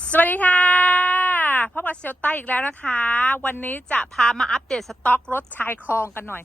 สวัสดีค่ะ พบกับเซลต้าอีกแล้วนะคะ วันนี้จะพามาอัปเดตสต็อกรถชายคลองกันหน่อย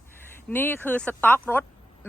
นี่คือสต็อกรถ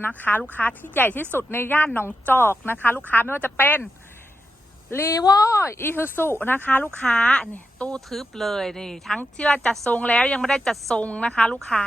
นะคะ ลูกค้าที่ใหญ่ที่สุดในย่านหนองจอกนะคะ ลูกค้าไม่ว่าจะเป็นรีโวอีทูสุนะคะ ลูกค้านี่ตู้ทึบเลยนี่ทั้งที่ว่าจัดทรงแล้วยังไม่ได้จัดทรงนะคะ ลูกค้า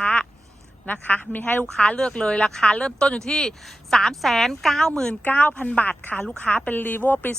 นะคะ มีให้ลูกค้าเลือกเลยราคาเริ่มต้นอยู่ที่ 399,000 บาทค่ะ ลูกค้าเป็นรีโวปี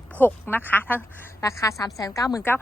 2016 นะคะถ้าราคา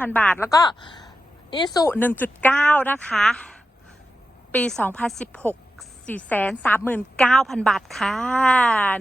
399,000 บาท แล้วก็อิสุ1.9 นะคะ ปี 2016 439,000 บาทค่ะ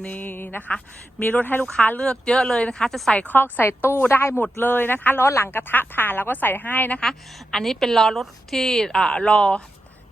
นี่นะคะ มีรถให้ลูกค้าเลือกเยอะเลยนะคะ จะใส่คอกใส่ตู้ได้หมดเลยนะคะล้อหลังกระทะผ่านแล้วก็ใส่ให้นะคะ อันนี้เป็นล้อรถที่เอ่อรอ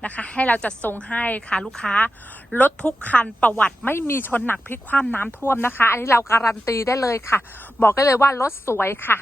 นะคะ ให้เราจัดทรงให้ค่ะลูกค้ารถทุกคันประวัติไม่มีชนหนักพลิกคว่ำน้ำท่วมนะคะ อันนี้เราการันตีได้เลยค่ะ บอกได้เลยว่ารถสวยค่ะ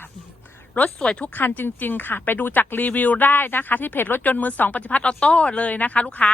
รถสวยทุกคันจริง ๆ ค่ะ ไปดูจากรีวิวได้นะคะ ที่เพจรถยนต์มือสองปฏิพัฒน์ออโต้เลยนะคะ ลูกค้า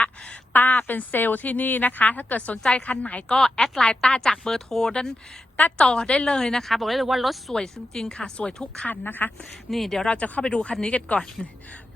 ต้าเป็นเซลล์ที่นี่นะคะ ถ้าเกิดสนใจคันไหนก็แอดไลน์ต้าจากเบอร์โทรด้านต้าจอได้เลยนะคะ บอกได้เลยว่ารถสวยจริง ๆ ค่ะ สวยทุกคันนะคะ นี่เดี๋ยวเราจะเข้าไปดูคันนี้กันก่อน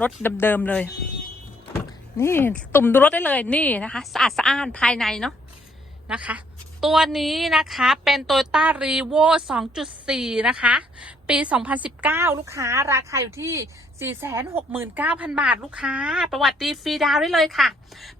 รถเดิมๆเลย นี่ตุ่มดูรถได้เลยนี่นะคะ สะอาดสะอ้านภายในเนาะนะคะ ตัวนี้นะคะเป็น Toyota r e v o 2.4 นะคะ ปี 2019 ลูกค้าราคาอยู่ที่ 469,000 บาทลูกค้า ประวัติดีฟรีดาวได้เลยค่ะ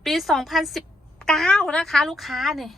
ปี 2019 นะคะ ลูกค้าเนี่ย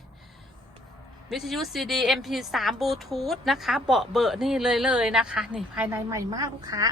วิทยุ CD MP3 บลูทูธนะคะ เบาะเบอร์นี่เลยเลยนะคะ นี่ภายในใหม่มากลูกค้า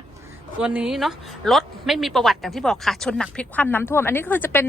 ตัวนี้เนาะรถไม่มีประวัติอย่างที่บอกค่ะ ชนหนักพลิกคว่ำน้ำท่วม อันนี้คือจะเป็น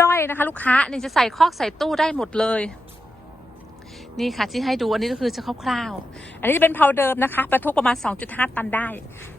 ย่อยๆนะคะ ลูกค้านี่จะใส่คอกใส่ตู้ได้หมดเลย นี่ค่ะที่ให้ดูอันนี้ก็คือจะคร่าวๆ อันนี้จะเป็นเพาเดิมนะคะบรรทุกประมาณ 2.5 ตันได้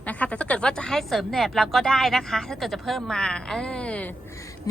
นะคะ แต่ถ้าเกิดว่าจะให้เสริมแหนบเราก็ได้นะคะ ถ้าเกิดจะเพิ่มมา เออ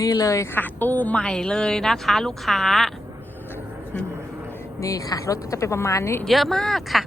นี่เลยค่ะ ตู้ใหม่เลยนะคะ ลูกค้า นี่ค่ะ รถก็จะเป็นประมาณนี้เยอะมากค่ะ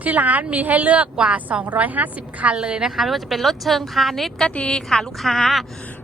ที่ร้านมีให้เลือกกว่า 250 คันเลยนะคะ ไม่ว่าจะเป็นรถเชิงพาณิชย์ก็ดีค่ะลูกค้า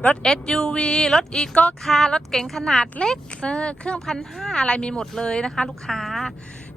รถ SUV รถอีโก้คาร์รถเก๋งขนาดเล็กเออเครื่องพันห้าอะไรมีหมดเลยนะคะ ลูกค้า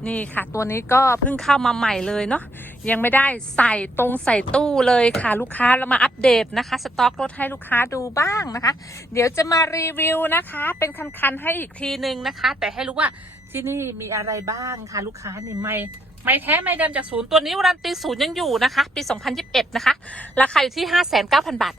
นี่ค่ะ ตัวนี้ก็เพิ่งเข้ามาใหม่เลยเนาะ ยังไม่ได้ใส่ตรงใส่ตู้เลยค่ะลูกค้าเรามาอัปเดตนะคะ สต็อกรถให้ลูกค้าดูบ้างนะคะ เดี๋ยวจะมารีวิวนะคะ เป็นคันๆให้อีกทีนึงนะคะ แต่ให้รู้ว่าที่นี่มีอะไรบ้างค่ะลูกค้านี่ไม่ไม่แท้ไม่เดิมจากศูนย์ตัวนี้วรันตีศูนย์ยังอยู่นะคะ ปี 2021 นะคะ ราคาอยู่ที่ 59,000 บาท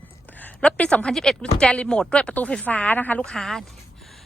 รถปี 2021กุญแจรีโมทด้วยประตูไฟฟ้านะคะ ลูกค้า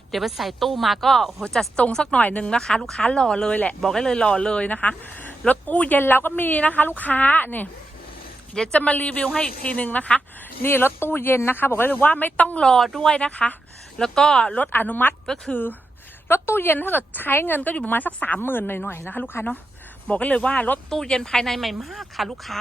เดี๋ยวไปใส่ตู้มาก็โหจัดทรงสักหน่อยหนึ่งนะคะ ลูกค้ารอเลยแหละ บอกได้เลยรอเลยนะคะ รถตู้เย็นเราก็มีนะคะ ลูกค้าเนี่ยเดี๋ยวจะมารีวิวให้อีกทีนึงนะคะ นี่รถตู้เย็นนะคะ บอกได้เลยว่าไม่ต้องรอด้วยนะคะ แล้วก็รถอนุมัติก็คือรถตู้เย็นถ้าเกิดใช้เงินก็อยู่ประมาณสักสามหมื่นหน่อยๆนะคะ ลูกค้าเนาะ บอกกันเลยว่ารถตู้เย็นภายในใหม่มากค่ะ ลูกค้า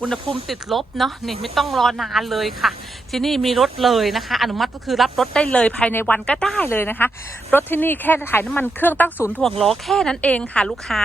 อุณหภูมิติดลบเนาะนี่ไม่ต้องรอนานเลยค่ะ ที่นี่มีรถเลยนะคะ อนุมัติก็คือรับรถได้เลยภายในวันก็ได้เลยนะคะ รถที่นี่แค่ถ่ายน้ำมันเครื่องตั้งศูนย์ถ่วงล้อแค่นั้นเองค่ะ ลูกค้า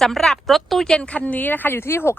สำหรับรถตู้เย็นคันนี้นะคะ อยู่ที่6 5 9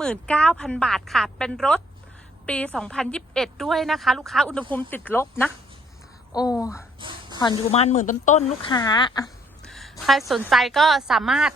0 0 0บาทค่ะ เป็นรถปี 2021 ด้วยนะคะ ลูกค้าอุณหภูมิติดลบนะ โอ้ผ่อนอยู่ประมาณหมื่นต้นๆ ลูกค้า ใครสนใจก็สามารถ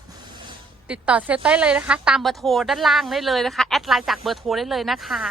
ติดต่อเซลได้เลยนะคะ ตามเบอร์โทรด้านล่างได้เลยนะคะ แอดไลน์จากเบอร์โทรได้เลยนะคะ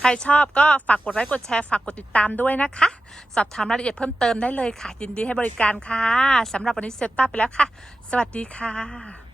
ใครชอบก็ฝากกดไลค์กดแชร์ฝากกดติดตามด้วยนะคะ สอบถามรายละเอียดเพิ่มเติมได้เลยค่ะ ยินดีให้บริการค่ะสำหรับวันนี้เซลต้าไปแล้วค่ะ สวัสดีค่ะ